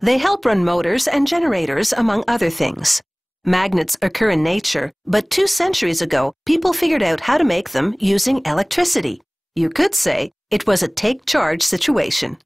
They help run motors and generators, among other things. Magnets occur in nature, but two centuries ago, people figured out how to make them using electricity. You could say it was a take charge situation.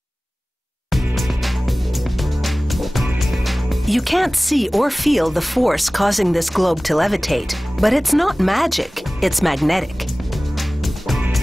You can't see or feel the force causing this globe to levitate, but it's not magic, it's magnetic.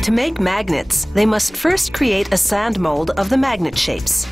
To make magnets, they must first create a sand mold of the magnet shapes.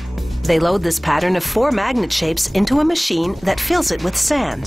They load this pattern of four magnet shapes into a machine that fills it with sand.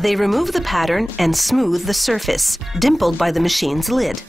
They remove the pattern and smooth the surface, dimpled by the machine's lid.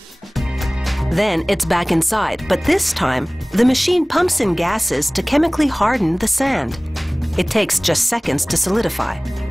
Then it's back inside, but this time, the machine pumps in gases to chemically harden the sand. It takes just seconds to solidify.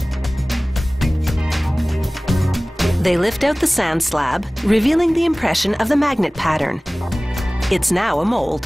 They lift out the sand slab, revealing the impression of the magnet pattern. It's now a mold.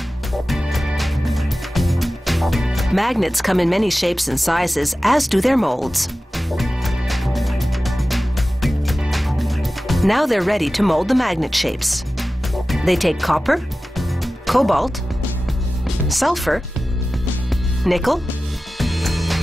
Magnets come in many shapes and sizes, as do their molds. Now they're ready to mold the magnet shapes. They take copper, cobalt, sulfur, nickel,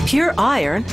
pure iron,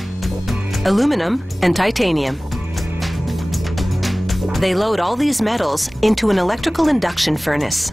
aluminum, and titanium. They load all these metals into an electrical induction furnace.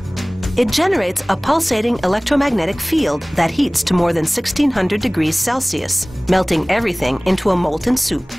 It generates a pulsating electromagnetic field that heats to more than 1600 degrees Celsius, melting everything into a molten soup.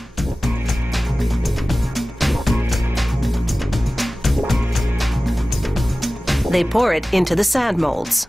They pour it into the sand molds.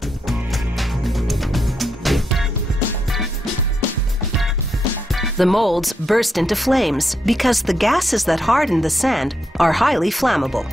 The molds burst into flames because the gases that harden the sand are highly flammable.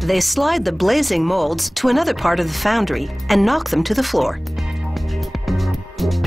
They slide the blazing molds to another part of the foundry and knock them to the floor.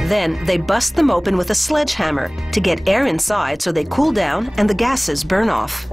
Then they bust them open with a sledgehammer to get air inside so they cool down and the gases burn off.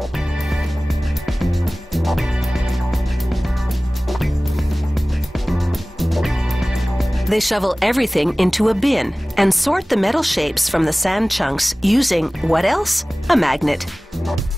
They shovel everything into a bin and sort the metal shapes from the sand chunks using what else? A magnet.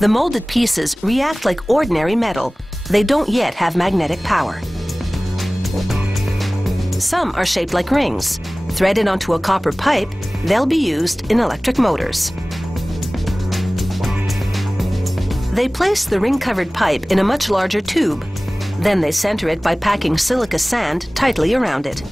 The molded pieces react like ordinary metal. They don't yet have magnetic power. Some are shaped like rings. Threaded onto a copper pipe, they'll be used in electric motors. They place the ring-covered pipe in a much larger tube. Then they center it by packing silica sand tightly around it.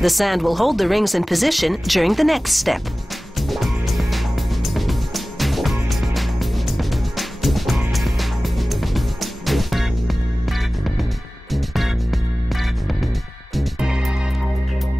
The sand will hold the rings in position during the next step.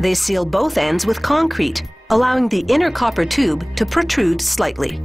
They seal both ends with concrete, allowing the inner copper tube to protrude slightly.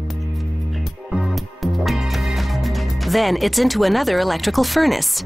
Then it's into another electrical furnace.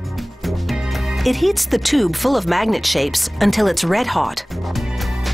It heats the tube full of magnet shapes until it's red hot.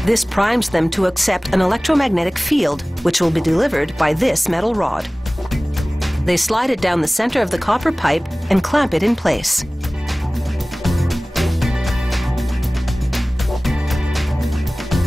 This primes them to accept an electromagnetic field, which will be delivered by this metal rod. They slide it down the center of the copper pipe and clamp it in place.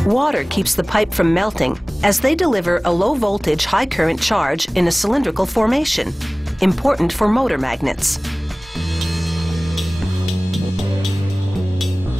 Water keeps the pipe from melting as they deliver a low voltage, high current charge in a cylindrical formation, important for motor magnets.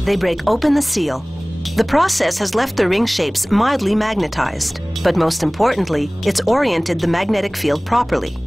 They break open the seal. The process has left the ring shapes mildly magnetized, but most importantly, it's oriented the magnetic field properly.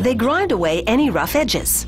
They grind away any rough edges.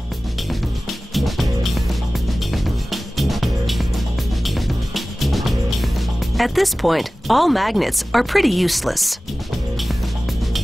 At this point, all magnets are pretty useless.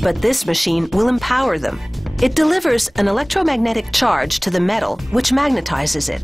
But this machine will empower them it delivers an electromagnetic charge to the metal, which magnetizes it.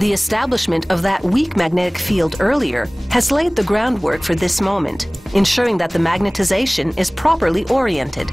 The establishment of that weak magnetic field earlier has laid the groundwork for this moment, ensuring that the magnetization is properly oriented.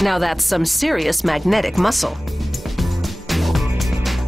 Now that's some serious magnetic muscle.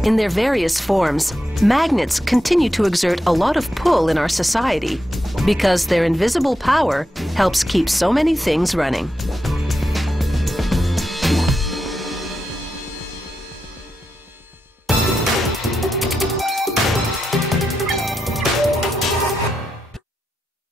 In their various forms, magnets continue to exert a lot of pull in our society because their invisible power helps keep so many things running.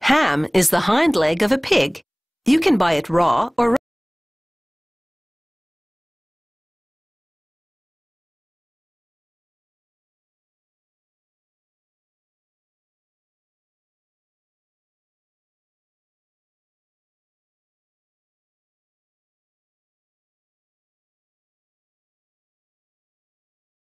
Ham is the hind leg of a pig. You can buy it raw or